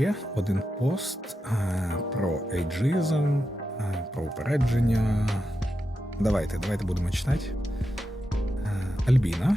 ще один пост е, про ейджизм, е, про упередження. Давайте, давайте будемо читати. Е, Альбіна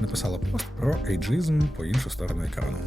написала пост про ейджизм по іншу сторону екрану.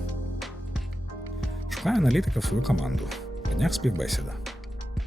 Шукаю аналітика в свою команду. На днях співбесіда.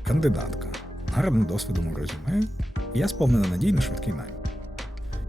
Кандидатка. Гарним досвідом у резюме. Я сповнена надій на швидкий найм.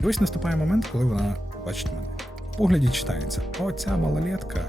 І ось наступає момент, коли вона бачить мене. Погляді читається: о, ця малолетка.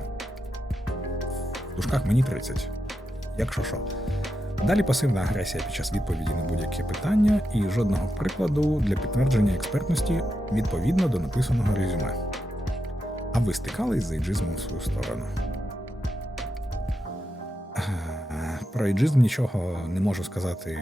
В дужках мені 30. Якщо що. Далі пасивна агресія під час відповіді на будь-які питання і жодного прикладу для підтвердження експертності відповідно до написаного резюме. А ви стикались з ейджизмом в свою сторону? Е, Про ейджизм нічого не можу сказати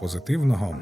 позитивного.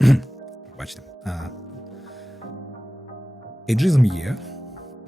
Бачите. Ейджизм є,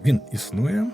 він існує,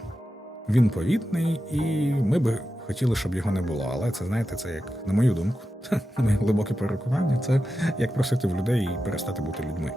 він повітний, і ми би хотіли, щоб його не було. Але це, знаєте, це як, на мою думку, на моє глибоке переконання, це як просити в людей перестати бути людьми.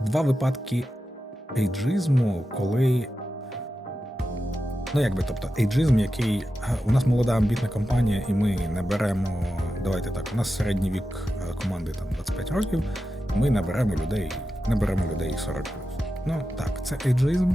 Два випадки ейджизму, коли. Ну, якби, тобто, ейджизм, який у нас молода амбітна компанія, і ми не беремо. Давайте так, у нас середній вік е, команди там 25 років, ми наберемо людей, не беремо людей 40 Ну так, це ейджизм.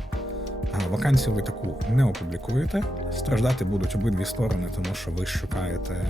Вакансію ви таку не опублікуєте. Страждати будуть обидві сторони, тому що ви шукаєте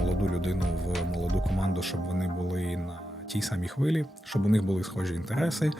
молоду людину в молоду команду, щоб вони були на тій самій хвилі, щоб у них були схожі інтереси.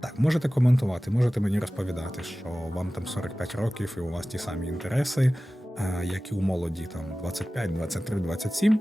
Так, можете коментувати, можете мені розповідати, що вам там 45 років і у вас ті самі інтереси, е, як і у молоді там 25, 23, 27.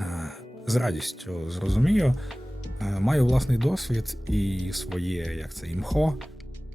Е, З радістю зрозумію. Е, Маю власний досвід і своє, як це, імхо,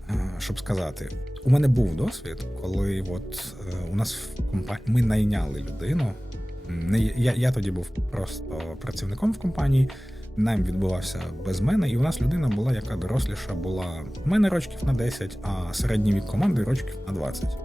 е, щоб сказати. У мене був досвід, коли от у нас в компанії ми найняли людину. Я, я тоді був просто працівником в компанії. Найм відбувався без мене, і у нас людина була, яка доросліша була у мене рочків на 10, а середній вік команди рочків на 20.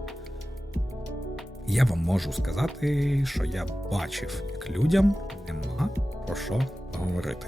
Я вам можу сказати, що я бачив, як людям нема про що говорити.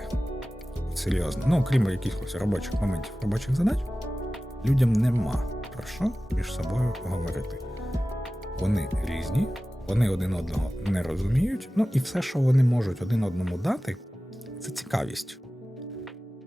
Серйозно. Ну, крім якихось робочих моментів, робочих задач, людям нема про що між собою говорити. Вони різні, вони один одного не розуміють. Ну і все, що вони можуть один одному дати, це цікавість.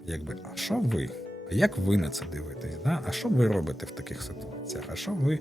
Якби, а що ви? А як ви на це дивитесь? Да? А що ви робите в таких ситуаціях? А що ви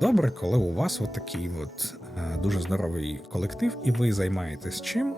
добре, коли у вас отакий от е, дуже здоровий колектив, і ви займаєтесь чим?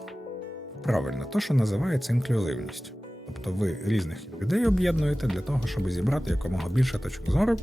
Правильно, то, що називається інклюзивність. Тобто ви різних людей об'єднуєте для того, щоб зібрати якомога більше точок зору,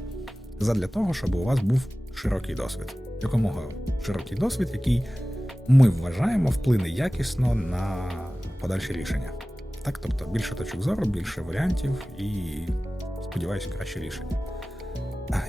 задля того, щоб у вас був широкий досвід. Якомога широкий досвід, який ми вважаємо вплине якісно на подальші рішення. Так, тобто більше точок зору, більше варіантів і, сподіваюся, краще рішення.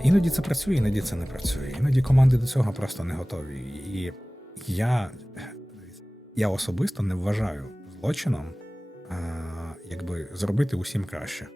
Іноді це працює, іноді це не працює. Іноді команди до цього просто не готові. І я, я особисто не вважаю злочином а, якби зробити усім краще.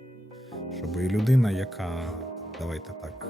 Щоб і людина, яка, давайте так,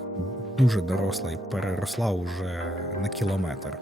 дуже доросла і переросла уже на кілометр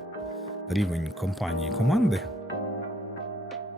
рівень компанії команди.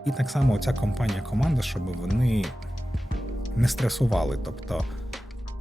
І так само ця компанія команда, щоб вони не стресували. Тобто,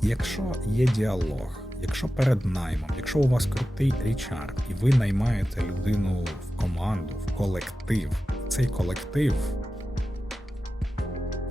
якщо є діалог, якщо перед наймом, якщо у вас крутий HR, і ви наймаєте людину в команду, в колектив, цей колектив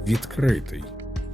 відкритий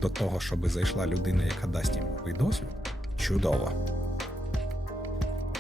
до того, щоб зайшла людина, яка дасть їм новий досвід, чудово.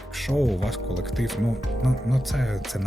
Якщо у вас колектив, ну, ну, ну це, це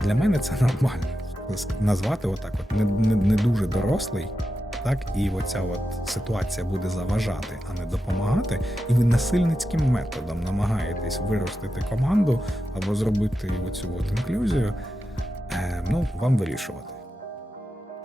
для мене це нормально. Назвати отак, от не, не, не дуже дорослий, так, і оця от ситуація буде заважати, а не допомагати, і ви насильницьким методом намагаєтесь виростити команду або зробити оцю от інклюзію, е, ну, вам вирішувати.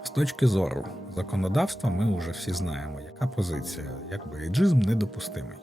З точки зору законодавства, ми вже всі знаємо, яка позиція, якби ейджизм недопустимий.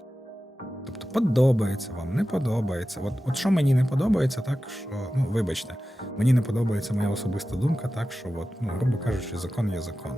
Тобто подобається вам, не подобається. От, от що мені не подобається, так що, ну, вибачте, мені не подобається моя особиста думка, так що, от, ну, грубо кажучи, закон є закон.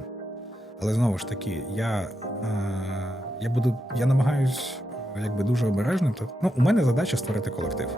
Але знову ж таки, я, е, я буду, я намагаюсь якби дуже обережним. То, ну, у мене задача створити колектив.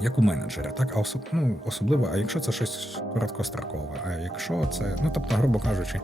як у менеджера, так? А особ, ну, особливо, а якщо це щось короткострокове, а якщо це, ну тобто, грубо кажучи,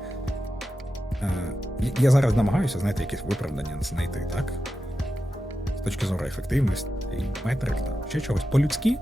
я зараз намагаюся знаєте, якісь виправдання знайти, так? З точки зору ефективності, метрик, там, ще чогось. По-людськи,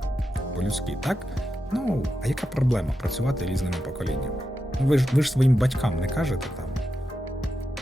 по-людськи, так? Ну, а яка проблема працювати різними поколіннями? Ну, ви ж ви ж своїм батькам не кажете там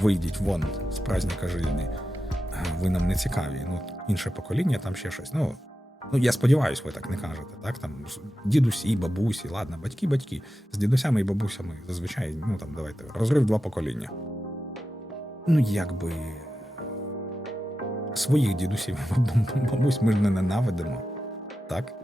вийдіть вон з праздника житті, ви нам не цікаві. Ну, інше покоління, там ще щось. Ну, ну я сподіваюся, ви так не кажете. Так? Там дідусі, бабусі, ладно, батьки, батьки. З дідусями і бабусями зазвичай, ну там давайте, розрив два покоління. Ну, якби своїх дідусів бабусь ми ж не ненавидимо. Так?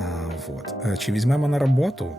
А, вот. Е, Чи візьмемо на роботу?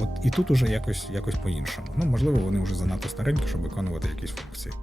От і тут уже якось якось по-іншому. Ну, можливо, вони вже занадто старенькі, щоб виконувати якісь функції.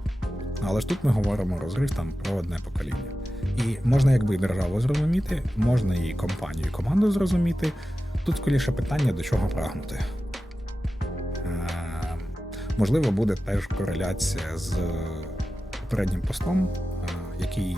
Але ж тут ми говоримо розрив там про одне покоління. І можна якби і державу зрозуміти, можна і компанію, і команду зрозуміти. Тут скоріше питання, до чого прагнути. Е, можливо, буде теж кореляція з попереднім постом, е, який,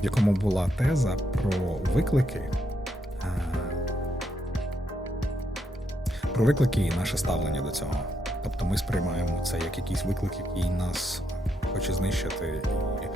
в якому була теза про виклики. Е, про виклики і наше ставлення до цього. Тобто ми сприймаємо це як якийсь виклик, який нас хоче знищити, і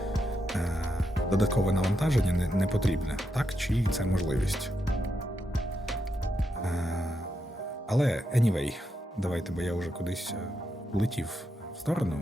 е, додаткове навантаження не, не потрібне, так? Чи це можливість? Е, але anyway, давайте, бо я вже кудись е, летів в сторону.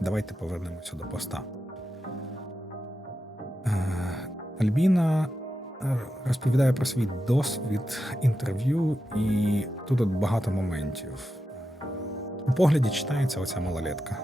Давайте повернемося до поста. Е, Альбіна Е, розповідає про свій досвід інтерв'ю, і тут от багато моментів. У погляді читається оця малолетка.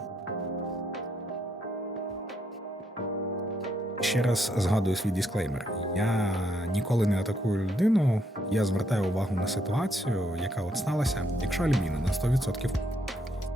Ще раз згадую свій дисклеймер. Я ніколи не атакую людину, я звертаю увагу на ситуацію, яка от сталася. Якщо Альбіна на 100%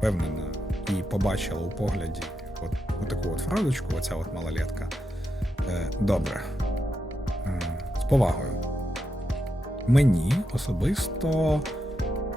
впевнена і побачила у погляді от, от таку от фразочку, оця от малолетка. Е, добре, повагою. Мені особисто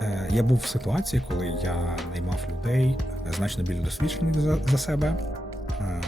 е, я був в ситуації, коли я наймав людей е, значно більш досвідчених за, за себе. Е,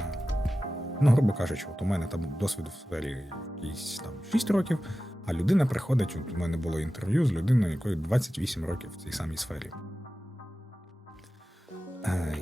ну, грубо кажучи, от у мене там досвіду в сфері якісь там 6 років, а людина приходить, от у мене було інтерв'ю з людиною, якою 28 років в цій самій сфері.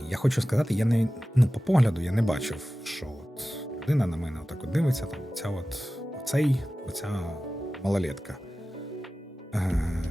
Я хочу сказати, я не ну, по погляду я не бачив, що от людина на мене отак от дивиться, там ця от цей, оця малолетка. Е,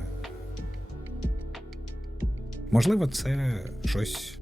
Можливо, це щось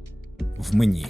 в мені.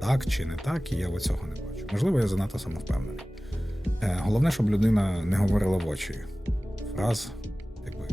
Так чи не так, і я цього не бачу. Можливо, я занадто самовпевнений. Е, Головне, щоб людина не говорила в очі. Фраз, якби,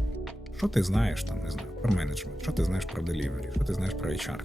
що ти знаєш, там, не знаю, про менеджмент, що ти знаєш про делівері, що ти знаєш про HR.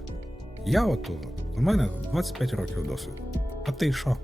Я от у мене 25 років досвіду. А ти що?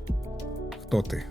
Хто ти?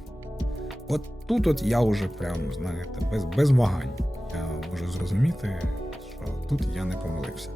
От тут от я вже прям, знаєте, без без вагань я можу зрозуміти, що тут я не помилився.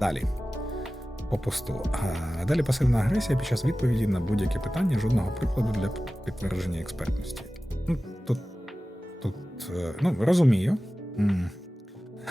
Далі. По посту. Далі пасивна агресія під час відповіді на будь-яке питання, жодного прикладу для підтвердження експертності. Ну, Тут, тут е, ну, розумію.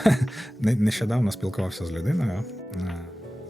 Нещодавно спілкувався з людиною.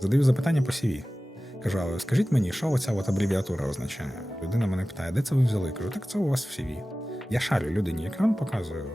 Е, задаю запитання по CV. Кажу, скажіть мені, що оця от абревіатура означає? Людина мене питає, де це ви взяли? Кажу, так це у вас в CV. Я шарю людині екран, показую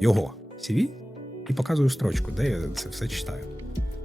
його CV і показую строчку, де я це все читаю.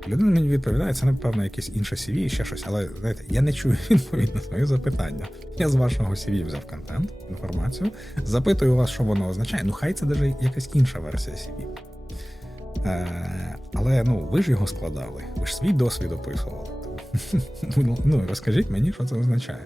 Людина мені відповідає, це, напевно, якесь інше CV і ще щось. Але знаєте, я не чую відповідь на своє запитання. Я з вашого CV взяв контент, інформацію, запитую вас, що воно означає. Ну, хай це навіть якась інша версія CV. Але ну, ви ж його складали, ви ж свій досвід описували. Ну, Розкажіть мені, що це означає.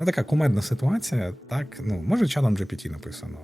Ну, така кумедна ситуація, так, ну, може, чатом GPT написано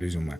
резюме.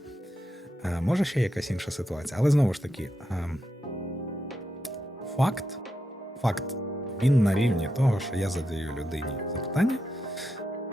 Е, може ще якась інша ситуація. Але знову ж таки, е, факт, факт, він на рівні того, що я задаю людині запитання,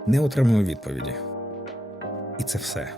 не отримую відповіді. І це все.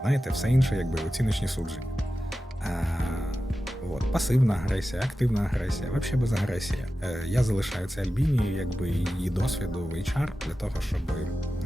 Знаєте, все інше, якби оціночні судження. Е, От, Пасивна агресія, активна агресія, взагалі без агресії. Е, Я залишаю це Альбіні, якби її досвіду в HR для того, щоб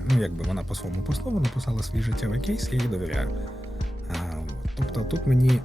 ну, якби вона по своєму послову написала свій життєвий кейс, я їй довіряю. Тобто тут мені.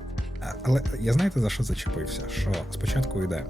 Але я знаєте за що зачепився? Що спочатку йде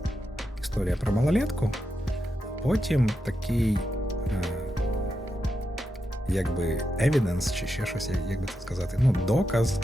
історія про малолетку, потім такий. Е, якби evidence, чи ще щось, як би це сказати, ну, доказ,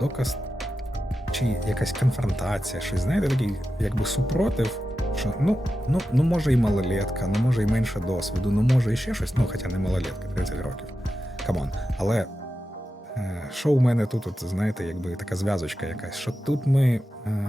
доказ, чи якась конфронтація, щось, знаєте, такий, якби супротив, що ну, ну, ну може і малолетка, ну може і менше досвіду, ну може і ще щось, ну хоча не малолетка, 30 років. Камон. Але е, що у мене тут, от, знаєте, якби така зв'язочка якась, що тут ми е,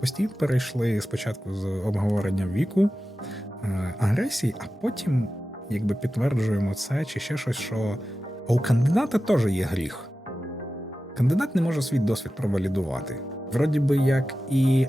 постійно перейшли спочатку з обговоренням віку, е, агресії, а потім якби підтверджуємо це чи ще щось, що а у кандидата теж є гріх. Кандидат не може свій досвід провалідувати. Вроді би як і.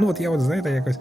Ну, от я, от, знаєте, якось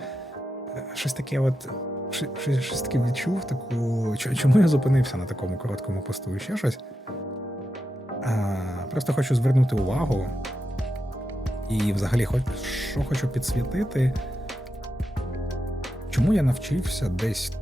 е, щось таке, от. Щось, щось таке відчув, таку. Чому я зупинився на такому короткому посту і ще щось? А, просто хочу звернути увагу. І взагалі, що хочу підсвітити, чому я навчився десь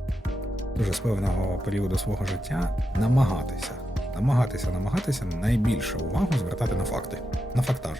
дуже з певного періоду свого життя намагатися, намагатися, намагатися найбільше увагу звертати на факти, на фактаж.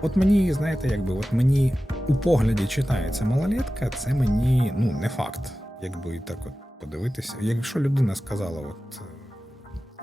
От мені, знаєте, якби от мені у погляді читається малолетка, це мені ну не факт. Якби так от подивитися. Якщо людина сказала, от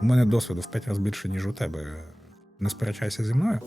у мене досвіду в 5 разів більше, ніж у тебе, не сперечайся зі мною.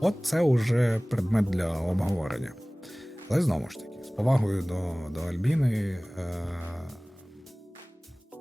От це вже предмет для обговорення. Але знову ж таки, з повагою до, до Альбіни, е,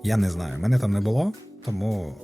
я не знаю, мене там не було, тому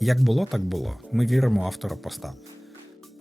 як було, так було. Ми віримо автору поста.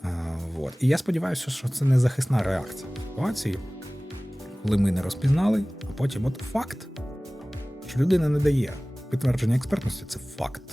Е, вот. І я сподіваюся, що це не захисна реакція ситуації, коли ми не розпізнали, а потім от факт, що людина не дає підтвердження експертності це факт.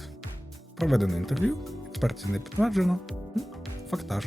Проведено інтерв'ю, експертів не підтверджено, ну, фактаж.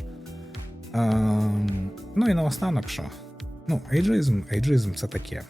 Ем, ну і наостанок, що? Ну, ейджизм, ейджизм це таке.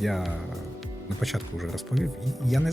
Я на початку вже розповів. Я не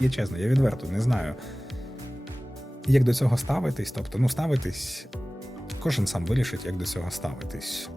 я чесно, я відверто не знаю, як до цього ставитись. Тобто, ну, ставитись, кожен сам вирішить, як до цього ставитись.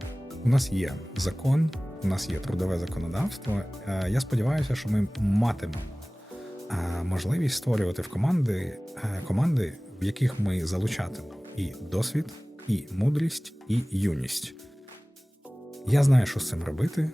У нас є закон, у нас є трудове законодавство. Е, Я сподіваюся, що ми матимемо е, можливість створювати в команди, е, команди, в яких ми залучатимемо і досвід, і мудрість, і юність. Я знаю, що з цим робити.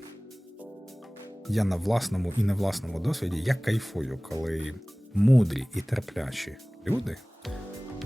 Я на власному і невласному досвіді я кайфую, коли мудрі і терплячі люди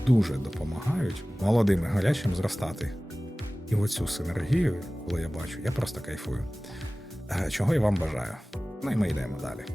дуже допомагають молодим і гарячим зростати. І оцю синергію, коли я бачу, я просто кайфую. Е, Чого я вам бажаю. Ну і ми йдемо далі.